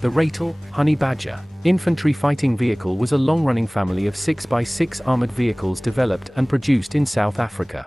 The Ratel, Honey Badger, infantry fighting vehicle was a long-running family of 6x6 armored vehicles developed and produced in South Africa.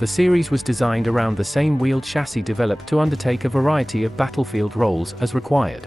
The series was designed around the same wheeled chassis developed to undertake a variety of battlefield roles as required.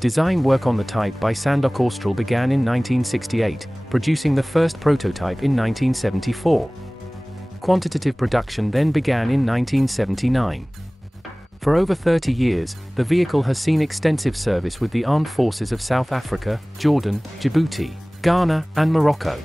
Design work on the type by Sandock Austral began in 1968, producing the first prototype in 1974. Quantitative production then began in 1979. For over 30 years, the vehicle has seen extensive service with the armed forces of South Africa, Jordan, Djibouti, Ghana, and Morocco.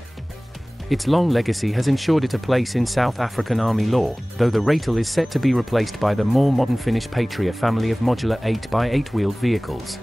Its long legacy has ensured it a place in South African Army law, though the Ratel is set to be replaced by the more modern Finnish Patria family of modular 8x8 wheeled vehicles.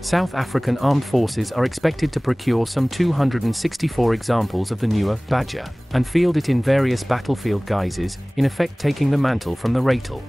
South African armed forces are expected to procure some 264 examples of the newer Badger, and field it in various battlefield guises, in effect taking the mantle from the Ratel.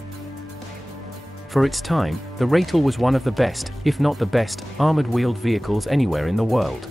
For its time, the Ratel was one of the best, if not the best, armored wheeled vehicles anywhere in the world.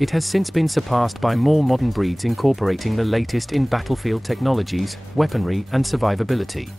It has since been surpassed by more modern breeds incorporating the latest in battlefield technologies, weaponry, and survivability.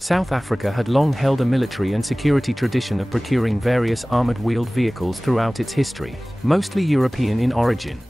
South Africa had long held a military and security tradition of procuring various armored wheeled vehicles throughout its history, mostly European in origin.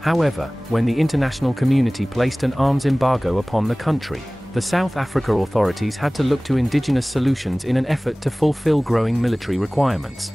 However, when the international community placed an arms embargo upon the country, the South Africa authorities had to look to indigenous solutions in an effort to fulfill growing military requirements.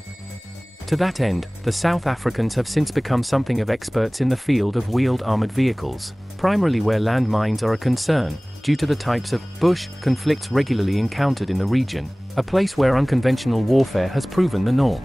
To that end, the South Africans have since become something of experts in the field of wheeled armored vehicles, primarily where landmines are a concern, due to the types of bush conflicts regularly encountered in the region, a place where unconventional warfare has proven the norm.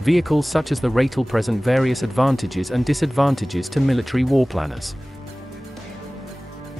Vehicles such as the Ratel present various advantages and disadvantages to military war planners.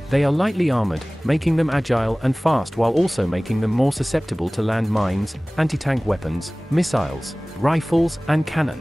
They are lightly armored, making them agile and fast while also making them more susceptible to land mines, anti-tank weapons, missiles, rifles, and cannon.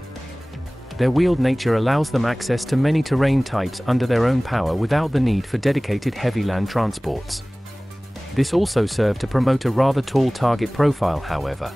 Their wheeled nature allows them access to many terrain types under their own power without the need for dedicated heavy land transports. This also served to promote a rather tall target profile however.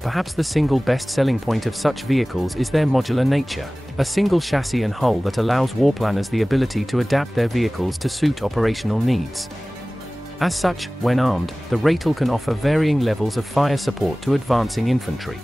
Perhaps the single best selling point of such vehicles is their modular nature, a single chassis and hull that allows warplanners the ability to adapt their vehicles to suit operational needs. As such, when armed, the Ratel can offer varying levels of fire support to advancing infantry.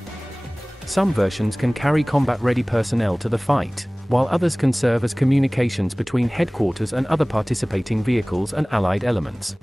Some versions can carry combat-ready personnel to the fight, while others can serve as communications between headquarters and other participating vehicles and allied elements.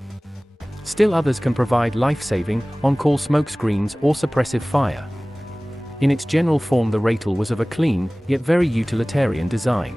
Still others can provide life-saving, on-call smoke screens or suppressive fire. In its general form the Ratel was of a clean, yet very utilitarian design.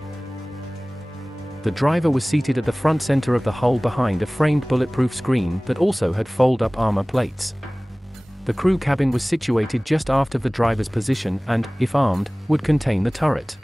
The driver was seated at the front center of the hull behind a framed bulletproof screen that also had fold-up armor plates. The crew cabin was situated just aft of the driver's position and, if armed, would contain the turret.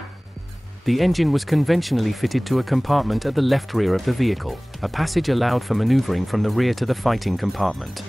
The engine was conventionally fitted to a compartment at the left rear of the vehicle, a passage allowed for maneuvering from the rear to the fighting compartment.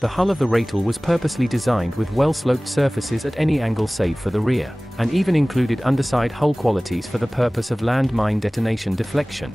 The hull of the Ratel was purposely designed with well-sloped surfaces at any angle save for the rear, and even included underside hull qualities for the purpose of landmine detonation deflection.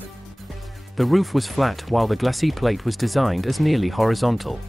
The roof was flat while the glacis plate was designed as nearly horizontal,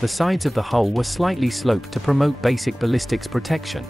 the sides of the hull were slightly sloped to promote basic ballistics protection.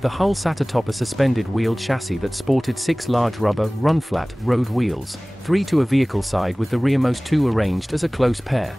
The hull sat atop a suspended wheeled chassis that sported six large rubber, run-flat, road wheels, three to a vehicle side with the rearmost two arranged as a close pair.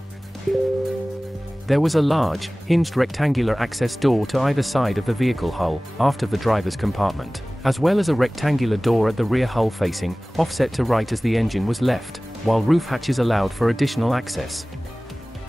There was a large, hinged rectangular access door to either side of the vehicle hull, after the driver's compartment, as well as a rectangular door at the rear hull facing, offset to right as the engine was left, while roof hatches allowed for additional access.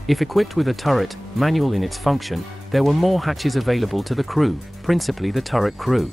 If equipped with a turret, manual in its function, there were more hatches available to the crew, principally the turret crew.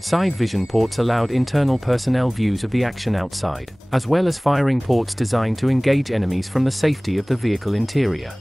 Side vision ports allowed internal personnel views of the action outside, as well as firing ports designed to engage enemies from the safety of the vehicle interior.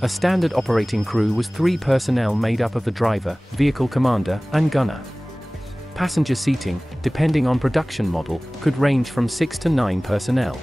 A standard operating crew was three personnel made up of the driver, vehicle commander, and gunner. Passenger seating, depending on production model, could range from 6 to 9 personnel.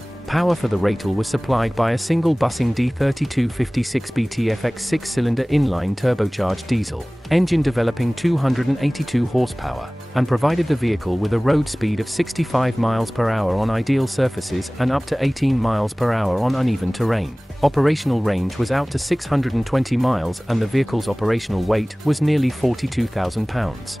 Power for the Ratel was supplied by a single Bussing D3256BTFX 6-cylinder inline turbocharged diesel engine developing 282 horsepower, and provided the vehicle with a road speed of 65 miles per hour on ideal surfaces and up to 18 miles per hour on uneven terrain. Operational range was out to 620 miles and the vehicle's operational weight was nearly 42,000 pounds.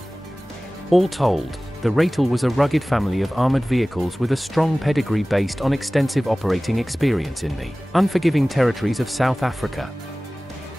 All told, the Ratel was a rugged family of armored vehicles with a strong pedigree based on extensive operating experience in the unforgiving territories of South Africa.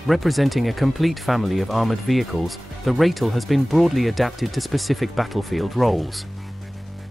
Representing a complete family of armored vehicles, the Ratel has been broadly adapted to specific battlefield roles.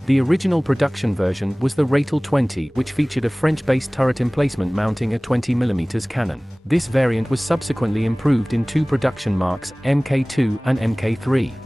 The original production version was the Ratel 20 which featured a French-based turret emplacement mounting a 20mm cannon. This variant was subsequently improved in two production marks, Mk2 and Mk3.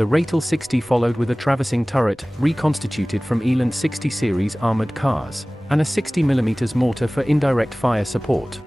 The Ratel 60 followed with a traversing turret, reconstituted from Eland 60 series armored cars, and a 60mm mortar for indirect fire support.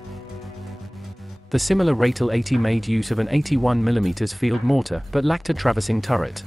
The similar Ratel 80 made use of an 81mm field mortar but lacked a traversing turret.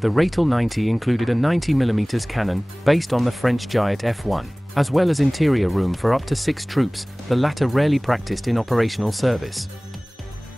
The Ratel 90 included a 90mm cannon, based on the French Giat F1, as well as interior room for up to six troops, the latter rarely practiced in operational service.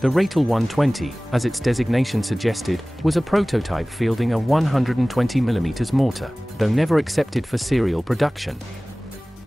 The Ratel 120, as its designation suggested, was a prototype fielding a 120mm mortar, though never accepted for serial production.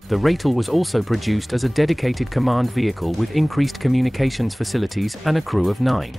The Ratel was also produced as a dedicated command vehicle with increased communications facilities and a crew of nine.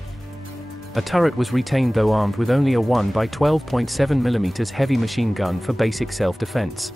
A turret was retained though armed with only a 1 by 12.7mm heavy machine gun for basic self-defense.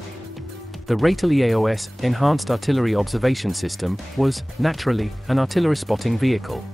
The Ratel EAOS, Enhanced Artillery Observation System, was, naturally, an artillery spotting vehicle.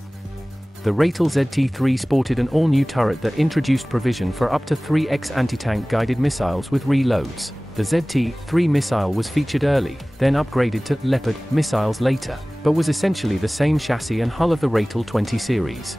The Ratel ZT-3 sported an all-new turret that introduced provision for up to 3x anti-tank guided missiles with reloads. The ZT-3 missile was featured early, then upgraded to Leopard missiles later, but was essentially the same chassis and hull of the Ratel 20 series.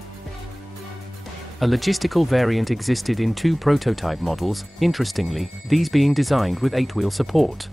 A logistical variant existed in two prototype models, interestingly, these being designed with 8-wheel support.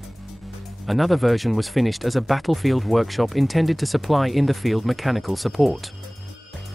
Another version was finished as a battlefield workshop intended to supply in-the-field mechanical support.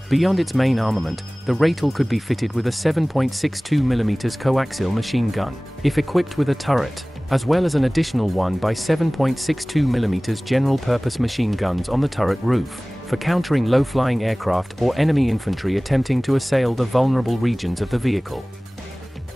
Beyond its main armament, the Ratel could be fitted with a 7.62mm coaxial machine gun, if equipped with a turret, as well as an additional 1 by 7.62mm general-purpose machine guns on the turret roof for countering low-flying aircraft or enemy infantry attempting to assail the vulnerable regions of the vehicle.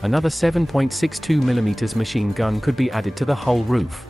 Another 7.62mm machine gun could be added to the hull roof.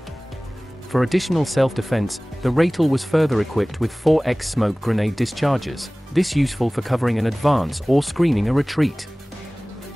For additional self-defense, the Ratel was further equipped with 4x smoke grenade dischargers, this useful for covering an advance or screening a retreat.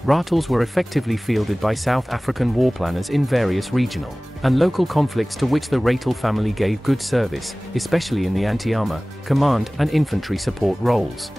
Ratels were effectively fielded by South African war planners in various regional and local conflicts to which the Ratel family gave good service, especially in the anti-armor, command and infantry support roles.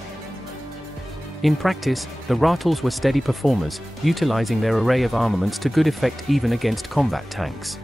In practice, the Ratels were steady performers, utilizing their array of armaments to good effect even against combat tanks.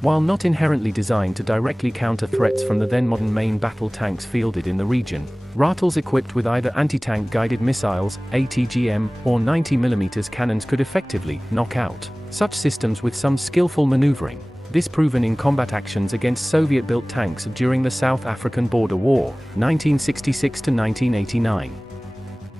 While not inherently designed to directly counter threats from the then modern main battle tanks fielded in the region, Ratels equipped with either anti-tank guided missiles, ATGM, or 90mm cannons could effectively knock out such systems with some skillful maneuvering. This proven in combat actions against Soviet-built tanks during the South African Border War, 1966 to 1989.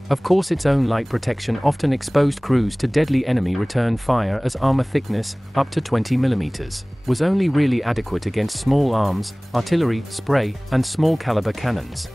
Of course its own light protection often exposed crews to deadly enemy return fire as armor thickness, up to 20 mm, was only really adequate against small arms, artillery, spray, and small caliber cannons.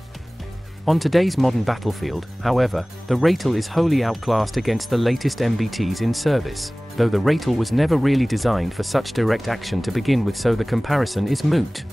On today's modern battlefield, however, the Ratel is wholly outclassed against the latest MBTs in service, though the Ratel was never really designed for such direct action to begin with so the comparison is moot.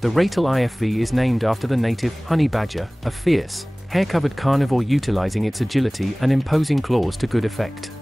The Ratel IFV is named after the native honey badger, a fierce, hair-covered carnivore utilizing its agility and imposing claws to good effect.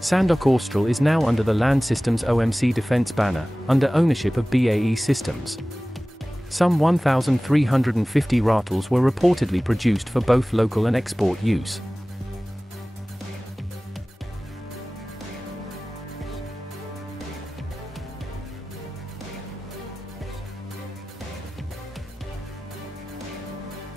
Sandock Austral is now under the Land Systems OMC defense banner, under ownership of BAE Systems. Some 1,350 Ratels were reportedly produced for both local and export use.